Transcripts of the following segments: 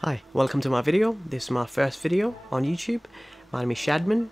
Hi, welcome to my video. This is my first video on YouTube. My name is Shadman.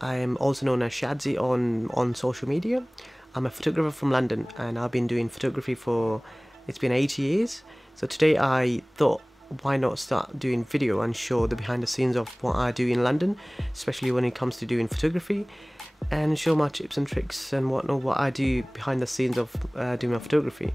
I am also known as Shadzii on, on social media. I'm a photographer from London and I've been doing photography for, it's been 8 years. So today I thought why not start doing video and show the behind the scenes of what I do in London, especially when it comes to doing photography and show my tips and tricks and whatnot, what I do behind the scenes of uh, doing my photography.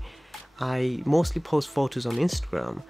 I mostly post photos on Instagram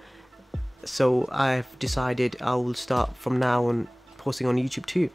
so I've decided I will start from now on posting on YouTube too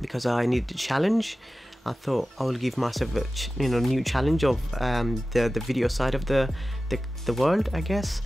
because I needed a challenge. I thought I will give myself a you know new challenge of um, the the video side of the the, the world I guess.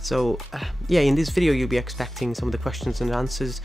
So uh, yeah in this video you'll be expecting some of the questions and answers.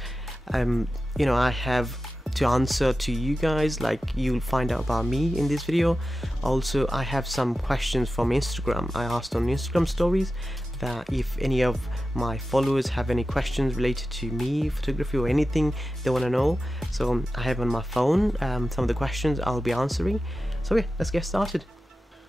Um, you know I have to answer to you guys like you'll find out about me in this video. Also I have some questions from Instagram. I asked on Instagram stories that if any of my followers have any questions related to me photography or anything they want to know so um, I have on my phone um, some of the questions I'll be answering. So yeah let's get started.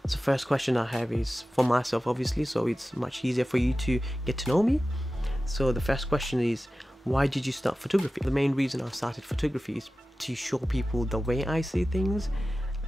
So first question I have is for myself obviously so it's much easier for you to get to know me. So the first question is why did you start photography? The main reason I started photography is to show people the way I see things.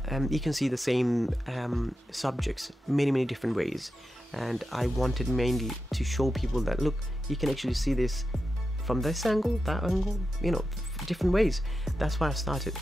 Um, you can see the same um, subjects many many different ways and I wanted mainly to show people that look you can actually see this from this angle that angle you know different ways. That's why I started.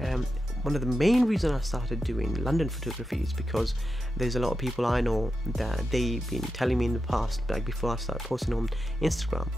Um, one of the main reasons I started doing London photography is because there's a lot of people I know that they've been telling me in the past like before I started posting on Instagram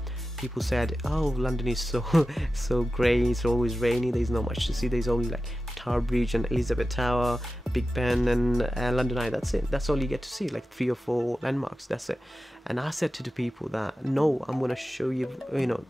people said oh London is so so grey it's always rainy there's not much to see there's only like Tower Bridge and Elizabeth Tower Big Ben and uh, London Eye that's it. That's all you get to see like three or four landmarks that's it. And I said to the people that no I'm gonna show you you know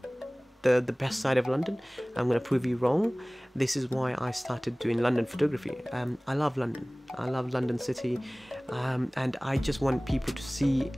the the best side of London. I'm gonna prove you wrong. This is why I started doing London photography. Um, I love London. I love London City. Um, and I just want people to see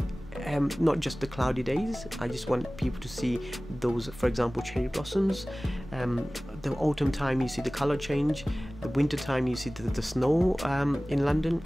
um, not just the cloudy days. I just want people to see those for example cherry blossoms. Um, the autumn time you see the color change. The winter time you see the, the snow um, in London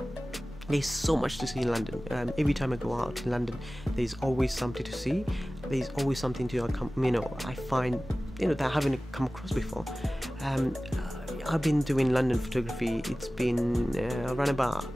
there's so much to see in London. Um, every time I go out in London, there's always something to see. There's always something to, come. you know, I find, you know, that I haven't come across before. Um, I've been doing London photography. It's been uh, around about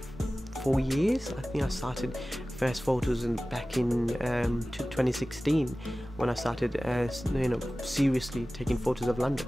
four years. I think I started first photos in, back in um, 2016 when I started, uh, you know, seriously taking photos of London.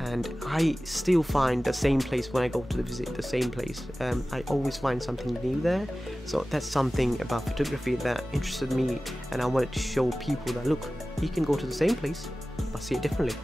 And I still find the same place when I go to the visit the same place. Um, I always find something new there. So that's something about photography that interested me and I wanted to show people that look you can go to the same place but see it differently.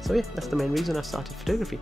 So yeah that's the main reason I started photography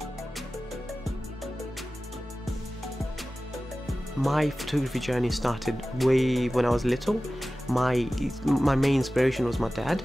my photography journey started way when I was little my my main inspiration was my dad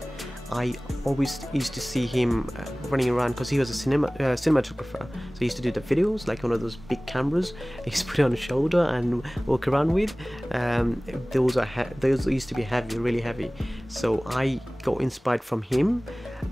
I always used to see him uh, running around because he was a cinema uh, cinematographer. So he used to do the videos like one of those big cameras. He used to put it on his shoulder and walk around with. Um, those are those used to be heavy, really heavy. So I got inspired from him.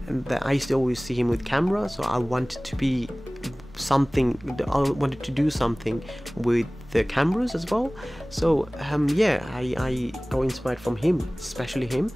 And that I used to always see him with camera. So I wanted to be something. I wanted to do something with the cameras as well. So um, yeah, I, I got inspired from him, especially him.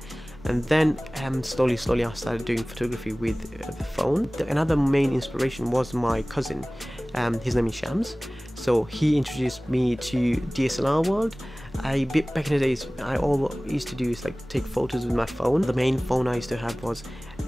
And then um, slowly slowly I started doing photography with uh, the phone. Another main inspiration was my cousin. Um, his name is Shams. So he introduced me to DSLR world. I back in the days I all used to do is like take photos with my phone. The main phone I used to have was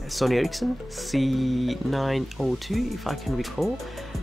Sony Ericsson C902 if I can recall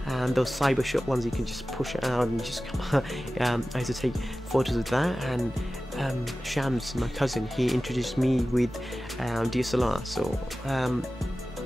and those cyber shot ones you can just push it out and just come. um, I used to take photos of that and um, Shams my cousin he introduced me with um, DSLR so um,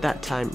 that time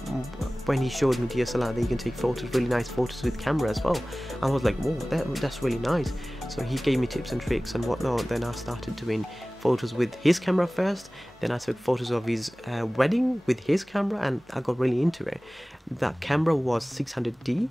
when he showed me DSLR that you can take photos really nice photos with camera as well. I was like whoa that, that's really nice. So he gave me tips and tricks and whatnot. Then I started doing photos with his camera first. Then I took photos of his uh, wedding with his camera and I got really into it. That camera was 600D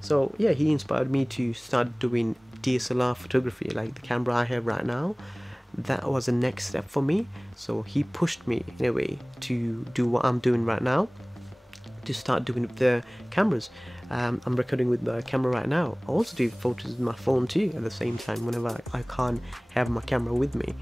so yeah he inspired me to start doing DSLR photography like the camera I have right now that was the next step for me. So he pushed me in a way to do what i'm doing right now to start doing the cameras. Um, i'm recording with the camera right now. I also do photos with my phone too at the same time whenever i, I can't have my camera with me.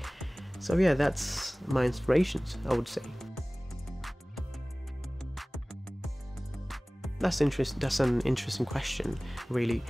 So yeah that's my inspirations i would say. That's interest that's an interesting question really.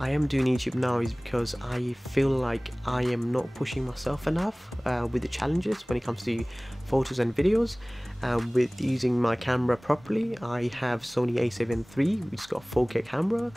I am doing YouTube now is because I feel like I am not pushing myself enough uh, with the challenges when it comes to photos and videos. Uh, with using my camera properly, I have Sony a7 III, which has got 4K camera,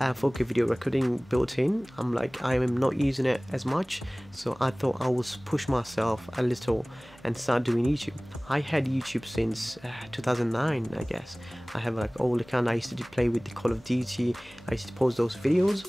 uh, 4K video recording built in. I'm like I am not using it as much, so I thought I would push myself a little and start doing YouTube. I had YouTube since uh, 2009, I guess. I have like all the account. I used to play with the Call of Duty. I used to post those videos,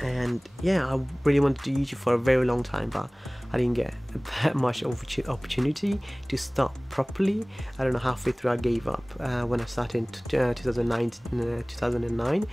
and yeah, I really wanted to do YouTube for a very long time, but I didn't get that much opportunity to start properly. I don't know, halfway through I gave up uh, when I started in uh, 2009, uh, 2009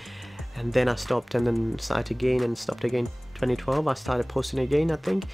and then I stopped and then started again and stopped again. 2012 I started posting again I think.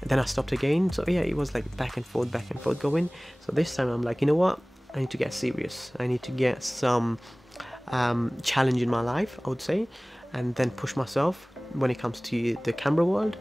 And then I stopped again. So yeah it was like back and forth back and forth going. So this time I'm like you know what? I need to get serious. I need to get some um, challenge in my life I would say and then push myself when it comes to the camera world.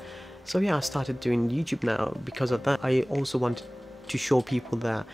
So yeah I started doing YouTube now because of that. I also wanted to show people that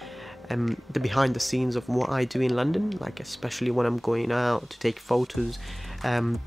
um, the behind the scenes of what I do in London like especially when I'm going out to take photos um,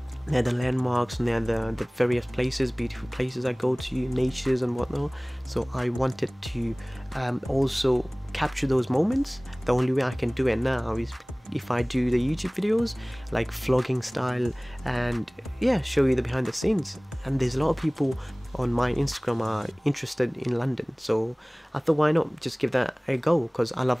they're the landmarks and they're the, the various places beautiful places I go to natures and whatnot. So I wanted to um, also capture those moments. The only way I can do it now is if I do the YouTube videos like vlogging style and yeah show you the behind the scenes. And there's a lot of people on my Instagram are interested in London. So I thought why not just give that a go? Because I love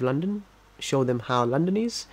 London. Show them how London is.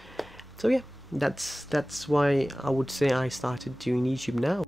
So yeah that's that's why I would say I started doing YouTube now.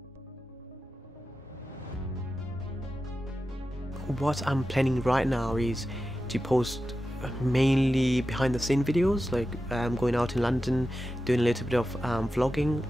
What I'm planning right now is to post mainly behind the scene videos like um, going out in London doing a little bit of um, vlogging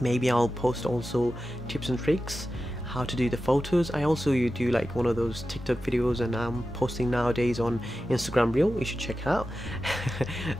maybe I'll post also tips and tricks how to do the photos. I also do like one of those TikTok videos and I'm posting nowadays on Instagram Reel. You should check out.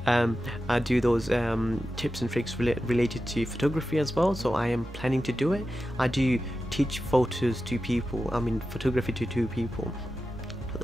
Um, I do those um, tips and tricks rela related to photography as well so I am planning to do it. I do teach photos to people I mean photography to two people.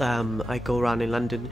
Um, I go around in London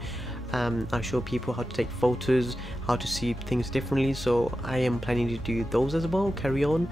um, I show people how to take photos how to see things differently so I am planning to do those as well carry on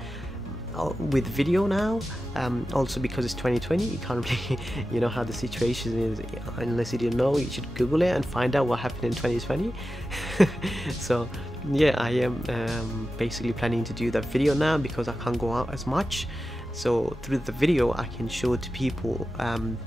with video now um, also because it's 2020 you can't really you know how the situation is unless you didn't know you should google it and find out what happened in 2020 so yeah I am um, basically planning to do that video now because I can't go out as much. So through the video I can show to people um,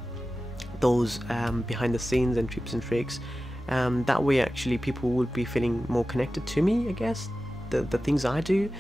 those um, behind the scenes and tips and tricks. Um, that way actually people would be feeling more connected to me I guess the, the things I do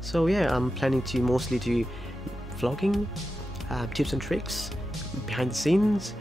so yeah I'm planning to mostly do vlogging uh, tips and tricks behind the scenes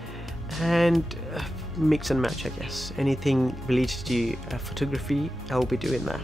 and uh, mix and match I guess. Anything related to uh, photography I will be doing that.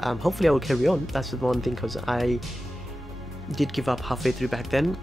Um, hopefully I will carry on. That's the one thing because I did give up halfway through back then.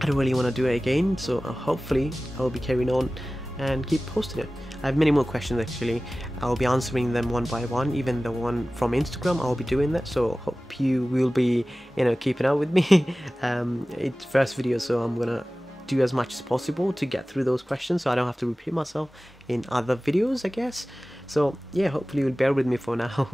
I don't really want to do it again so uh, hopefully I will be carrying on and keep posting it. I have many more questions actually. I'll be answering them one by one, even the one from Instagram. I'll be doing that, so hope you will be, you know, keeping up with me. um, it's first video, so I'm gonna do as much as possible to get through those questions, so I don't have to repeat myself in other videos, I guess. So yeah, hopefully you'll bear with me for now.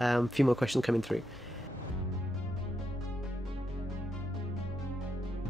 Um, few more questions coming through.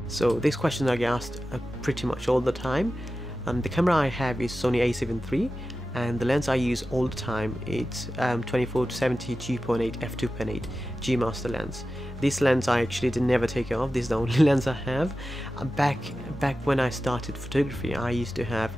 So these questions I get asked uh, pretty much all the time. Um, the camera I have is Sony a7 III and the lens I use all the time it's um, 24 to 70 g.8 f2.8 G master lens. This lens I actually did never take off. This is the only lens I have. Uh, back back when I started photography, I used to have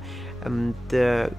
um, the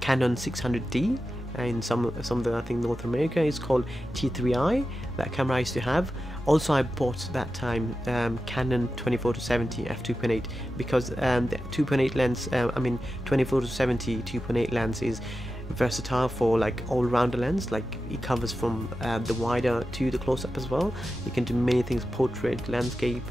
Canon 600D in some some of the I think North America is called T3i. That camera I used to have. Also, I bought that time um, Canon 24 to 70 f2.8 because um, the 2.8 lens, uh, I mean 24 to 70 2.8 lens is versatile for like all-rounder lens. Like it covers from uh, the wider to the close-up as well. You can do many things portrait landscape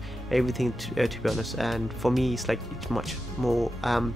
everything to, uh, to be honest. And for me it's like it's much more um,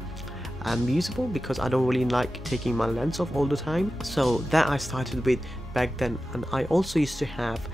um, usable because I don't really like taking my lens off all the time. So that I started with back then. And I also used to have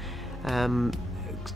um,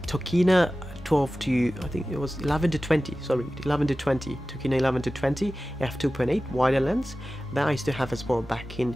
Tokina 12 to I think it was 11 to 20 sorry 11 to 20 Tokina 11 to 20 f2.8 wider lens. That I used to have as well back in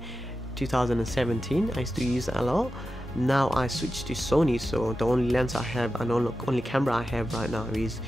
2017 I used to use a lot. Now I switched to Sony so the only lens I have and only, camera I have right now is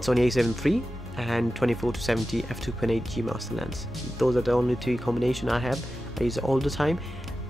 Sony a7 III and 24 to 70 f2.8 G master lens. Those are the only two combination I have. I use all the time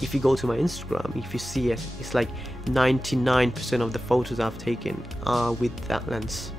if you go to my Instagram if you see it it's like 99% of the photos I've taken are with that lens.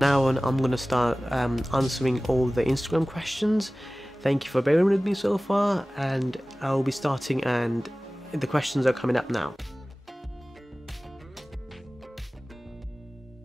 Now on I'm gonna start um, answering all the Instagram questions. Thank you for bearing with me so far and I'll be starting and the questions are coming up now.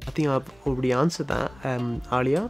I think I've already answered that um, earlier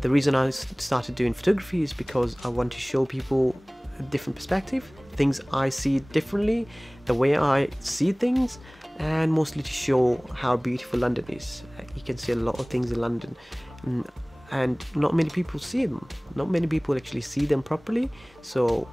the reason I started doing photography is because I want to show people a different perspective, things I see differently, the way I see things, and mostly to show how beautiful London is. You can see a lot of things in London, mm, and not many people see them. Not many people actually see them properly. So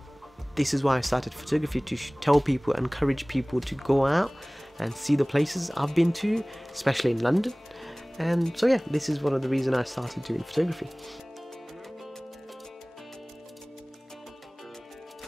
this is why I started photography to tell people, encourage people to go out and see the places I've been to, especially in London and so yeah this is one of the reasons I started doing photography.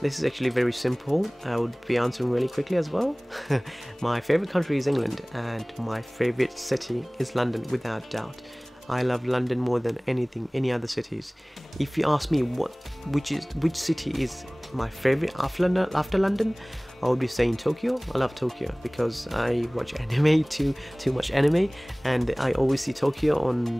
This is actually very simple. I would be answering really quickly as well. My favorite country is England and my favorite city is London without doubt. I love London more than anything any other cities. If you ask me what which is which city is my favorite after London, after London I would be saying Tokyo. I love Tokyo because I watch anime too too much anime and I always see Tokyo on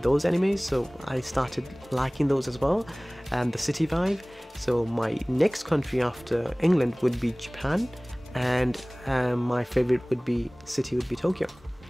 those animes so I started liking those as well and the city vibe. So my next country after England would be Japan and um, my favorite would be city would be Tokyo.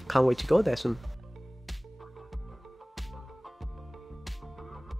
Can't wait to go there soon.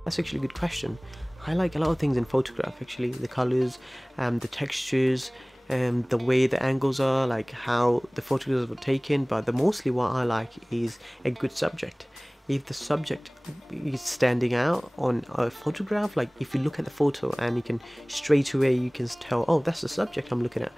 That's actually a good question. I like a lot of things in photograph actually, the colors, um, the textures, um, the way the angles are, like how the photographs were taken, but the mostly what I like is a good subject. If the subject is standing out on a photograph, like if you look at the photo and you can straight away you can tell, oh, that's the subject I'm looking at.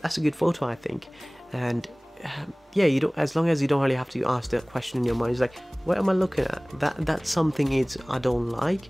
That's a good photo, I think. And um, yeah, you don't. As long as you don't really have to ask that question in your mind, it's like, what am I looking at? That that's something it's I don't like.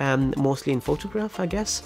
Um, mostly in photograph, I guess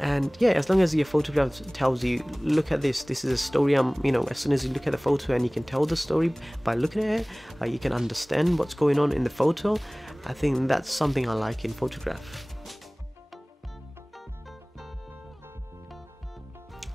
and yeah as long as your photograph tells you look at this this is a story i'm you know as soon as you look at the photo and you can tell the story by looking at it uh, you can understand what's going on in the photo. I think that's something i like in photograph.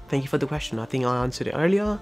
Thank you for the question. I think i answered it earlier.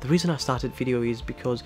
The reason i started video is because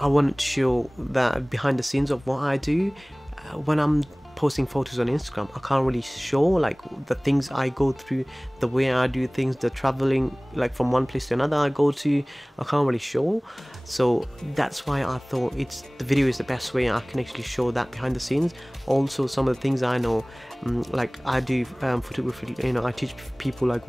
i wanted to show that behind the scenes of what i do. Uh, when i'm posting photos on Instagram I can't really show like the things I go through the way I do things the traveling like from one place to another I go to. I can't really show. So that's why I thought it's the video is the best way I can actually show that behind the scenes. Also some of the things I know um, like I do um, photography you know I teach people like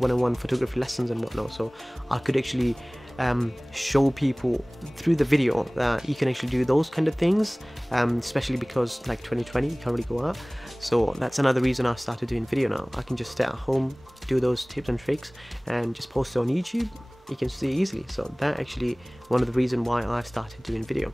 one-on-one -on -one photography lessons and whatnot so I could actually um, show people through the video that you can actually do those kind of things um, especially because like 2020 you can't really go out. So that's another reason I started doing video now. I can just stay at home do those tips and tricks and just post it on YouTube. You can see easily. So that actually one of the reasons why I started doing video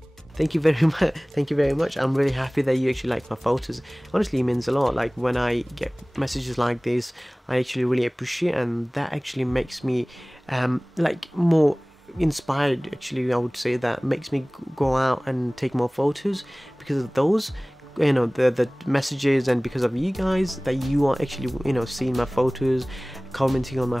thank you very much thank you very much. I'm really happy that you actually like my photos. Honestly it means a lot. Like when i get messages like this i actually really appreciate and that actually makes me um like more inspired actually i would say that makes me go out and take more photos. Because of those you know the the messages and because of you guys that you are actually you know seeing my photos commenting on my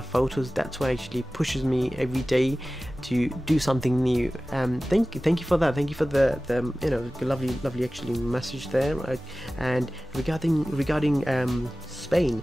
photos that's what actually pushes me every day to do something new um thank you thank you for that thank you for the the you know lovely lovely actually message there right? and regarding regarding um spain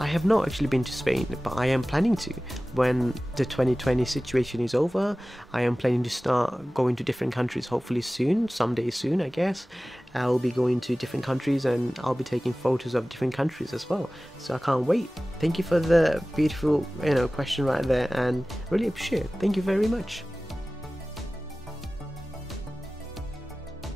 I have not actually been to Spain, but I am planning to. When the 2020 situation is over, I am planning to start going to different countries, hopefully soon, someday soon, I guess. I'll be going to different countries and I'll be taking photos of different countries as well. So I can't wait. Thank you for the beautiful, you know, question right there and really appreciate it. Thank you very much.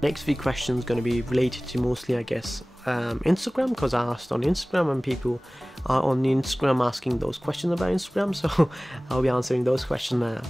Next few questions going to be related to mostly, I guess, um, Instagram because I asked on Instagram and people are on Instagram asking those questions about Instagram so I'll be answering those questions now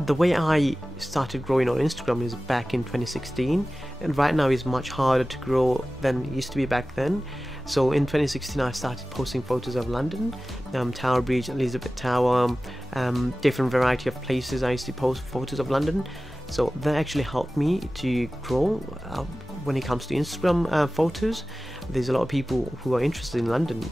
the way I started growing on Instagram is back in 2016 and right now is much harder to grow than it used to be back then. So in 2016 I started posting photos of London um, Tower Bridge Elizabeth Tower um, different variety of places I used to post photos of London. So that actually helped me to grow uh, when it comes to Instagram uh, photos. There's a lot of people who are interested in London.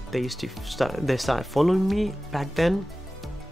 They used to start they started following me back then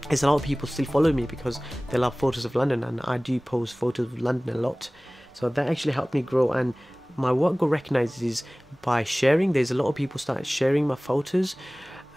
there's a lot of people still follow me because they love photos of London and I do post photos of London a lot. So that actually helped me grow and my work got recognized is by sharing. There's a lot of people started sharing my photos.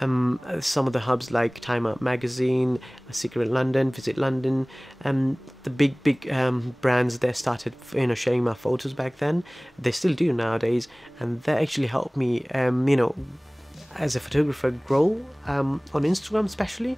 Um, some of the hubs like Time Out Magazine, Secret London, Visit London, and um, the big big um, brands they started you know sharing my photos back then. They still do nowadays, and that actually helped me um, you know as a photographer grow um, on Instagram especially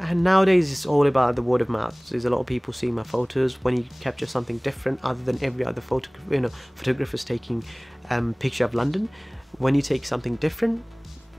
and nowadays it's all about the word of mouth. There's a lot of people seeing my photos when you capture something different other than every other photo you know photographers taking um, picture of London. When you take something different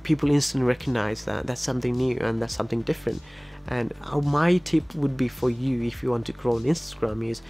people instantly recognize that that's something new and that's something different. And uh, my tip would be for you if you want to grow on Instagram is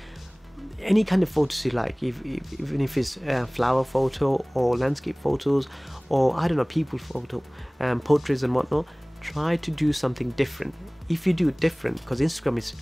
any kind of photos you like. If, if, even if it's a flower photo or landscape photos or I don't know people photo um, portraits and whatnot try to do something different if you do it different because instagram is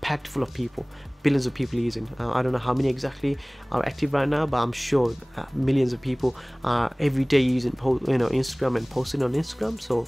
packed full of people billions of people using. Uh, i don't know how many exactly are active right now but i'm sure uh, millions of people are every day using you know instagram and posting on instagram. So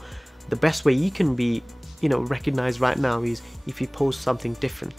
the best way you can be you know recognized right now is if you post something different.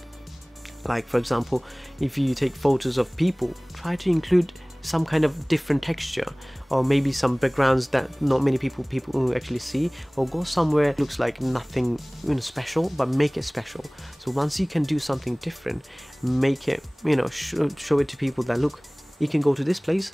Like for example if you take photos of people try to include some kind of different texture or maybe some backgrounds that not many people people actually see or go somewhere looks like nothing you know special but make it special. So once you can do something different make it you know show, show it to people that look you can go to this place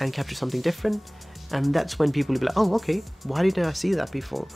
and capture something different. And that's when people will be like oh okay why didn't i see that before?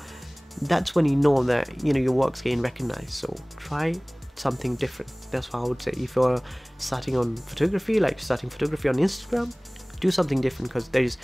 That's when you know that you know your work's getting recognized. So try something different. That's what i would say. If you're starting on photography like starting photography on instagram do something different because there's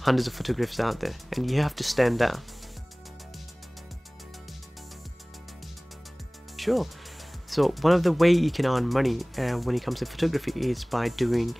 hundreds of photographers out there and you have to stand out. Sure. So one of the way you can earn money uh, when it comes to photography is by doing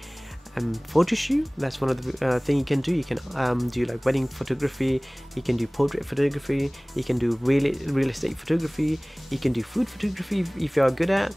um, photo shoot. That's one of the uh, thing you can do. You can um, do like wedding photography. You can do portrait photography. You can do real real estate photography. You can do food photography if, if you are good at.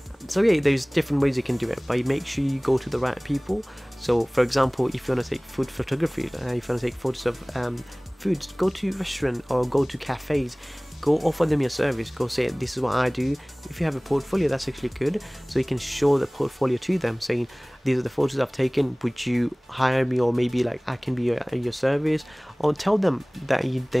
So yeah there's different ways you can do it but make sure you go to the right people so for example if you want to take food photography uh, if you want to take photos of um, foods go to restaurant or go to cafes. Go offer them your service. Go say this is what i do. If you have a portfolio that's actually good. So you can show the portfolio to them saying these are the photos i've taken. Would you hire me or maybe like i can be your, your service? Or tell them that you, they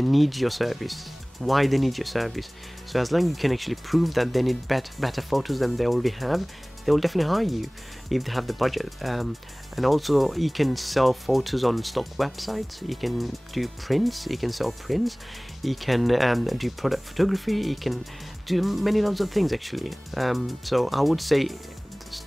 need your service why they need your service. So as long as you can actually prove that they need better photos than they already have they will definitely hire you if they have the budget. Um, and also you can sell photos on stock websites. You can do prints. You can sell prints. You can um, do product photography. You can do many lots of things actually. Um, so I would say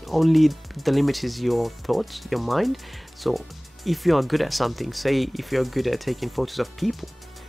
only the limit is your thoughts your mind. So if you are good at something say if you're good at taking photos of people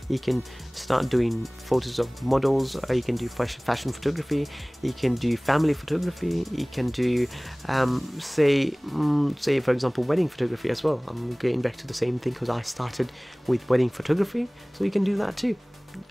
you can start doing photos of models. Or you can do fashion, photography. You can do family photography. You can do um, say mm, say for example wedding photography as well. I'm getting back to the same thing because I started with wedding photography. So you can do that too.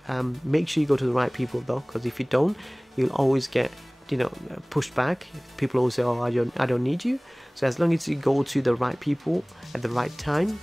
Um, make sure you go to the right people though because if you don't you'll always get you know pushed back. People always say oh I don't I don't need you. So as long as you go to the right people at the right time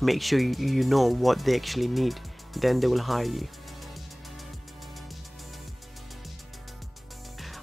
make sure you know what they actually need then they will hire you.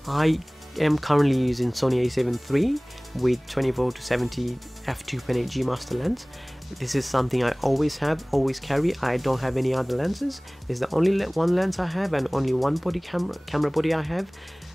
I am currently using Sony a7 III with 24 to 70 f2.8G master lens. This is something I always have always carry. I don't have any other lenses. This is the only one lens I have and only one body camera camera body I have.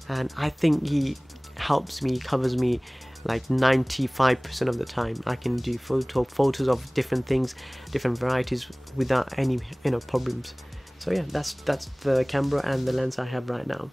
And I think he helps me covers me like 95% of the time I can do photo photos of different things different varieties without any you know problems. So yeah that's that's the camera and the lens I have right now.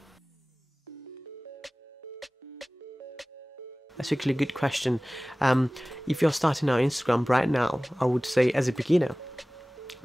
That's actually a good question. Um, if you're starting out Instagram right now I would say as a beginner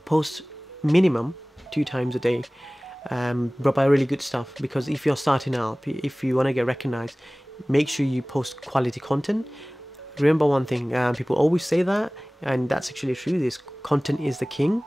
post minimum two times a day. Um, but by really good stuff because if you're starting out if you want to get recognized make sure you post quality content. Remember one thing um, people always say that and that's actually true this content is the king.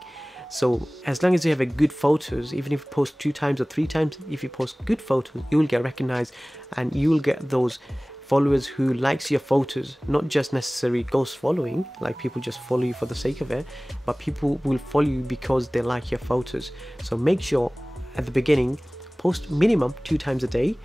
So as long as you have a good photos even if you post two times or three times if you post good photos you will get recognized and you will get those followers who likes your photos. Not just necessary ghost following like people just follow you for the sake of it but people will follow you because they like your photos. So make sure at the beginning post minimum two times a day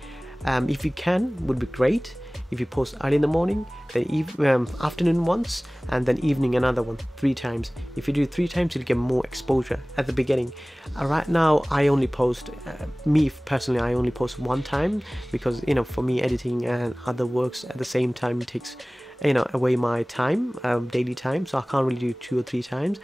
um, if you can would be great. If you post early in the morning then um, afternoon once and then evening another one three times. If you do three times you'll get more exposure at the beginning. Uh, right now i only post uh, me personally i only post one time because you know for me editing and other works at the same time takes you know away my time um, daily time. So i can't really do two or three times.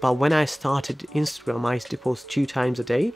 But when i started instagram i used to post two times a day.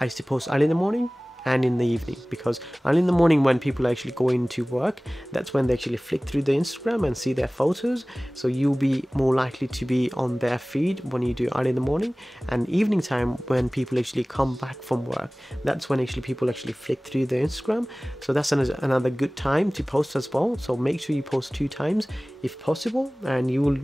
I used to post early in the morning and in the evening because early in the morning when people actually go into work that's when they actually flick through the instagram and see their photos. So you'll be more likely to be on their feed when you do early in the morning and evening time when people actually come back from work. That's when actually people actually flick through the instagram. So that's another good time to post as well. So make sure you post two times if possible and you will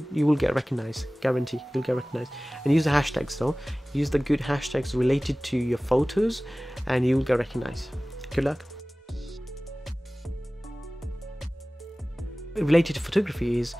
you will get recognized guarantee you'll get recognized. And use the hashtags though. Use the good hashtags related to your photos and you will get recognized. Good luck. Related to photography is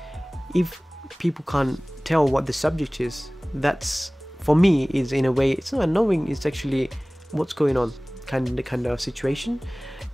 if people can't tell what the subject is that's for me is in a way it's not knowing it's actually what's going on kind of kind of situation.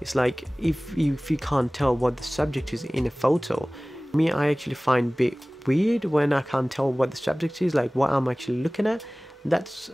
It's like if you, if you can't tell what the subject is in a photo me I actually find a bit weird when I can't tell what the subject is like what I'm actually looking at. That's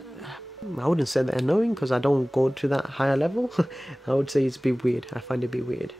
Hmm, I wouldn't say that annoying because I don't go to that higher level. I would say it's a bit weird. I find it a bit weird.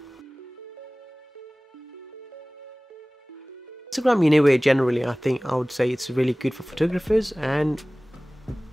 Instagram in a way generally I think I would say it's really good for photographers and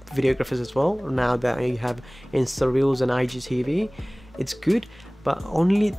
videographers as well. Now that you have Insta Reels and IGTV it's good but only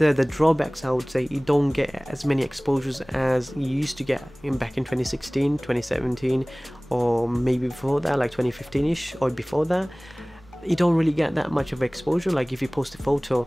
the the drawbacks I would say you don't get as many exposures as you used to get in back in 2016 2017 or maybe before that like 2015ish or before that. You don't really get that much of exposure. Like if you post a photo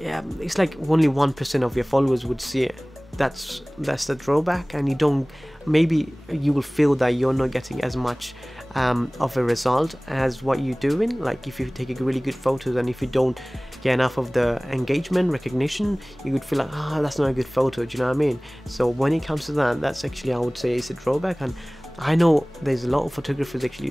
yeah it's like only one percent of your followers would see it that's that's the drawback and you don't maybe you will feel that you're not getting as much um, of a result as what you're doing. Like if you take a really good photos and if you don't get enough of the engagement recognition you would feel like ah oh, that's not a good photo do you know what I mean? So when it comes to that that's actually I would say is a drawback. And I know there's a lot of photographers actually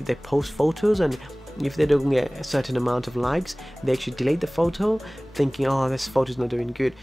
they post photos and if they don't get a certain amount of likes they actually delete the photo thinking oh this photo is not doing good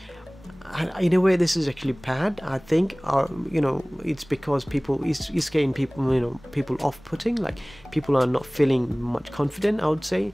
in a way this is actually bad i think. Or you know it's because people it's, it's getting people you know people off-putting. Like people are not feeling much confident i would say.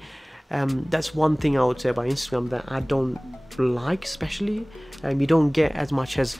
Um, that's one thing i would say about instagram that i don't like especially. Um, you don't get as much as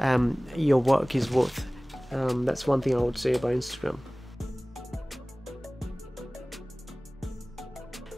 um, your work is worth. Um, that's one thing i would say about instagram.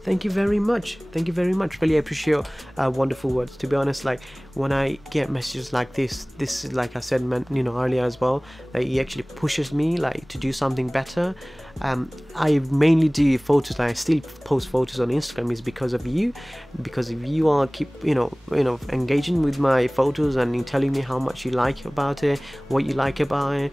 Thank you very much. Thank you very much. Really appreciate uh, wonderful words. To be honest like when I get messages like this this is like I said you know earlier as well that he actually pushes me like to do something better. Um, I mainly do photos like I still post photos on Instagram is because of you because if you are keep you know you know engaging with my photos and telling me how much you like about it what you like about it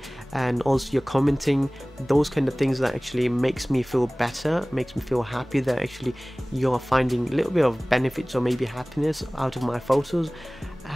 and also you're commenting those kind of things that actually makes me feel better makes me feel happy that actually you're finding a little bit of benefits or maybe happiness out of my photos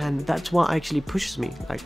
and that's what actually pushes me like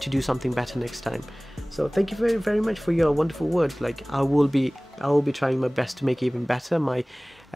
to do something better next time. So thank you very very much for your wonderful words. Like i will be i will be trying my best to make even better. My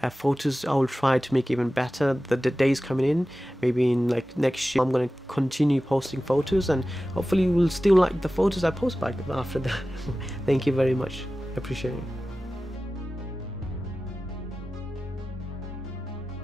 uh, photos i will try to make even better. The, the days coming in maybe in like next year i'm going to continue posting photos and hopefully you will still like the photos i post back after that. Thank you very much. Appreciate it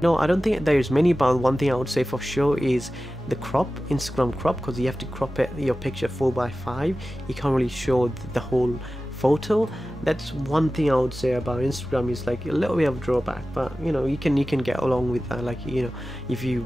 No, I don't think there's many, but one thing I would say for sure is the crop, Instagram crop, because you have to crop it your picture 4 by 5 You can't really show the whole photo. That's one thing I would say about Instagram is like a little bit of drawback, but you know you can you can get along with that. Like you know if you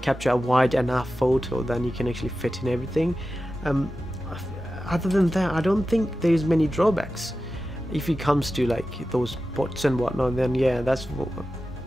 capture a wide enough photo, then you can actually fit in everything. Um, other than that, I don't think there's many drawbacks. If it comes to like those bots and whatnot, then yeah, that's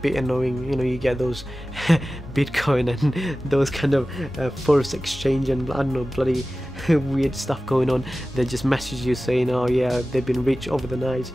bit annoying you know you get those bitcoin and those kind of uh, forced exchange and i don't know bloody weird stuff going on. They just message you saying oh yeah they've been rich over the night.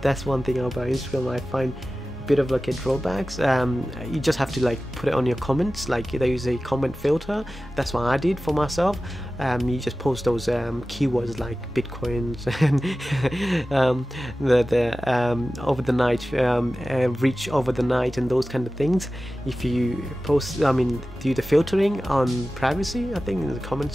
That's one thing about instagram i find a bit of like a drawbacks. Um, you just have to like put it on your comments. Like there is a comment filter. That's what I did for myself um, you just post those um, keywords like bitcoins and um, the, the um, over the night um, uh, reach over the night and those kind of things if you post I mean do the filtering on privacy I think in the comment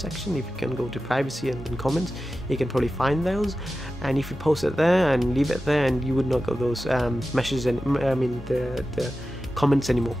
section if you can go to privacy and, comments you can probably find those and if you post it there and leave it there and you would not get those messages and I mean the, the comments anymore.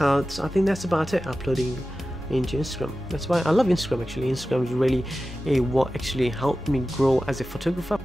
Uh, so I think that's about it. Uploading into Instagram. That's why I love Instagram. Actually, Instagram is really a, what actually helped me grow as a photographer.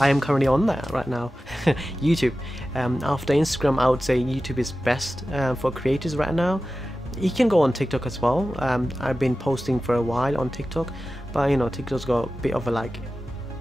I am currently on that right now, YouTube. Um, after Instagram, I would say YouTube is best uh, for creators right now. You can go on TikTok as well. Um, I've been posting for a while on TikTok, but you know TikTok's got a bit of a like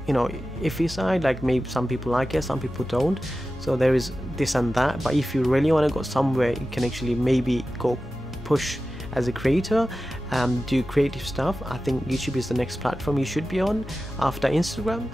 you know iffy side like maybe some people like it some people don't. So there is this and that. But if you really want to go somewhere you can actually maybe go push as a creator um, do creative stuff. I think youtube is the next platform you should be on after instagram.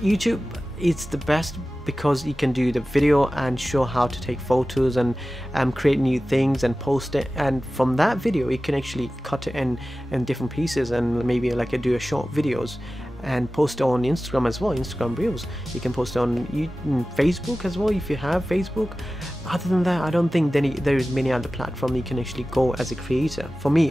Youtube is the best because you can do the video and show how to take photos and um, create new things and post it. And from that video you can actually cut it in in different pieces and maybe like do a short videos and post on Instagram as well Instagram Reels you can post on mm, Facebook as well if you have Facebook other than that I don't think there is many other platform you can actually go as a creator for me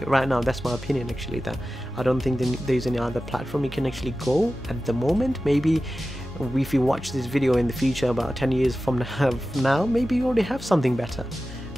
right now that's my opinion actually that I don't think there's any other platform you can actually go at the moment maybe if you watch this video in the future about 10 years from now maybe you already have something better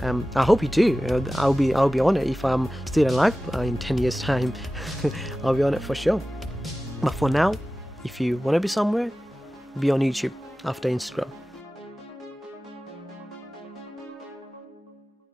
um, I hope you do. I'll be I'll be on it if I'm still alive uh, in 10 years time. I'll be on it for sure. But for now, if you want to be somewhere, be on YouTube after Instagram.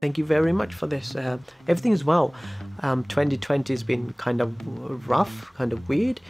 Thank you very much for this. Uh, everything is well. Um, 2020 has been kind of rough, kind of weird,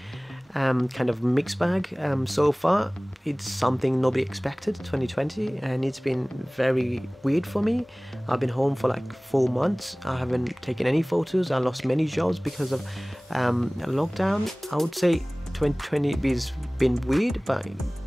um, kind of mixed bag um, so far. It's something nobody expected, 2020, and it's been very weird for me. I've been home for like four months. I haven't taken any photos. I lost many jobs because of um, lockdown. I would say 2020 has been weird, but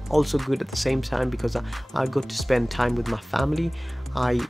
also good at the same time because I, I got to spend time with my family. I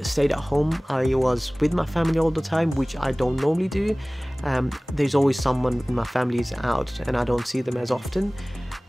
stayed at home i was with my family all the time which i don't normally do um, there's always someone in my family is out and i don't see them as often.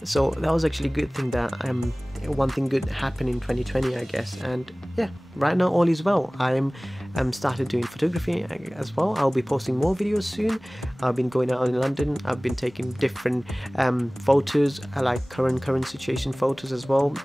So that was actually a good thing that um, one thing good happened in 2020 I guess. And yeah right now all is well. I am um, started doing photography as well. I'll be posting more videos soon. I've been going out in London. I've been taking different um, photos. Like current current situation photos as well.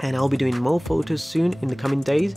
And I'll be doing more photos soon in the coming days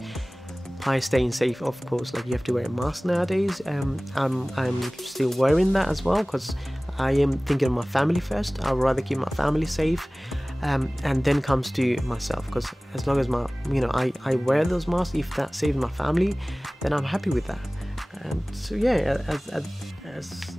by staying safe of course like you have to wear a mask nowadays um, I'm, I'm still wearing that as well because I am thinking of my family first. I'd rather keep my family safe. Um, and then comes to myself because as long as my you know I, I wear those masks if that saves my family then I'm happy with that and so yeah as, as, as,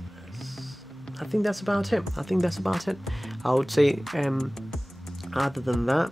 I think that's about it I think that's about it I would say um, other than that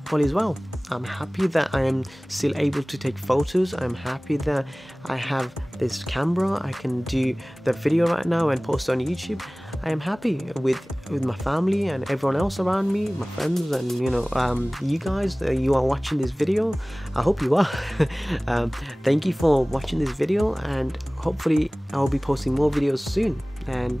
all is well I'm happy that I am still able to take photos. I'm happy that I have this camera. I can do the video right now and post on YouTube. I am happy with with my family and everyone else around me, my friends and you know um, you guys that you are watching this video. I hope you are. um, thank you for watching this video and hopefully I'll be posting more videos soon and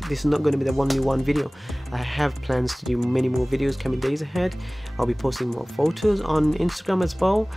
this is not going to be the only one video. I have plans to do many more videos coming days ahead. I'll be posting more photos on Instagram as well.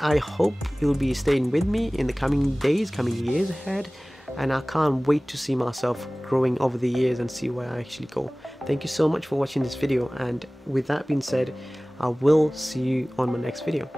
I hope you'll be staying with me in the coming days coming years ahead and I can't wait to see myself growing over the years and see where I actually go. Thank you so much for watching this video and with that being said I will see you on my next video.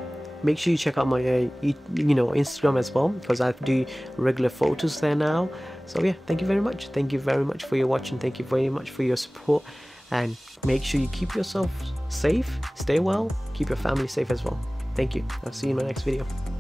Make sure you check out my uh, you know Instagram as well because I do regular photos there now so yeah thank you very much. Thank you very much for your watching thank you very much for your support. And make sure you keep yourself safe stay well keep your family safe as well. Thank you. I'll see you in my next video